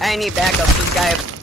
I need backup. This guy